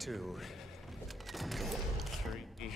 two, three.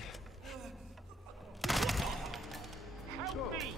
Help me!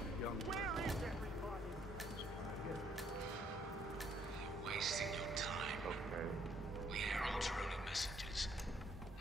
Where is everybody? Wasting your time. Okay. We heralds are only messengers.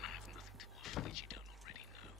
I have nothing to offer that you don't already know.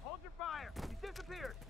Hold your fire! He disappeared!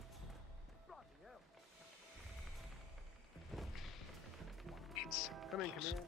It's Come in, come in. impossible.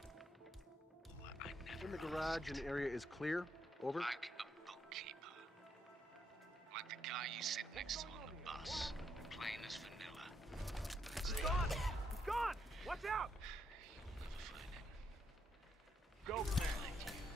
I never In the garage, an area is clear. Over. Like a bookkeeper. Like the guy you sit next to on the bus. Plain as vanilla. He's gone! He's gone! Watch out! You'll never find him. Go, man.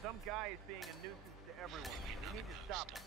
Some guy is being a nuisance to everyone. We need to stop him.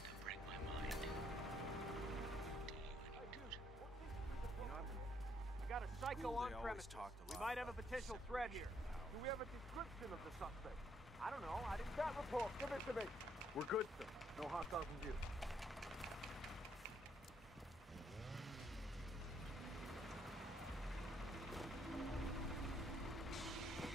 Got on premises. We might have a potential threat here. Do we have a description of the suspect? I don't know. I didn't... That report. Give it to me. We're good, sir. No hostiles in view.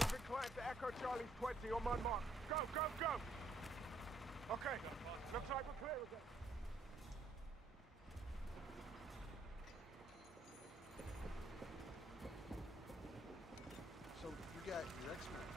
Moving client to Echo Charlie 20 on my mark. Go, go, go! Okay, looks like we're clear again. So you got your X-Men.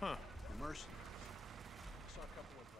Huh. Your mercenaries. I saw a couple of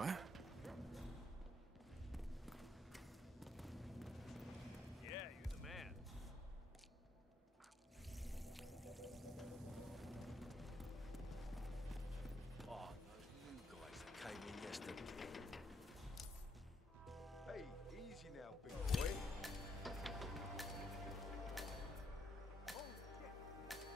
What?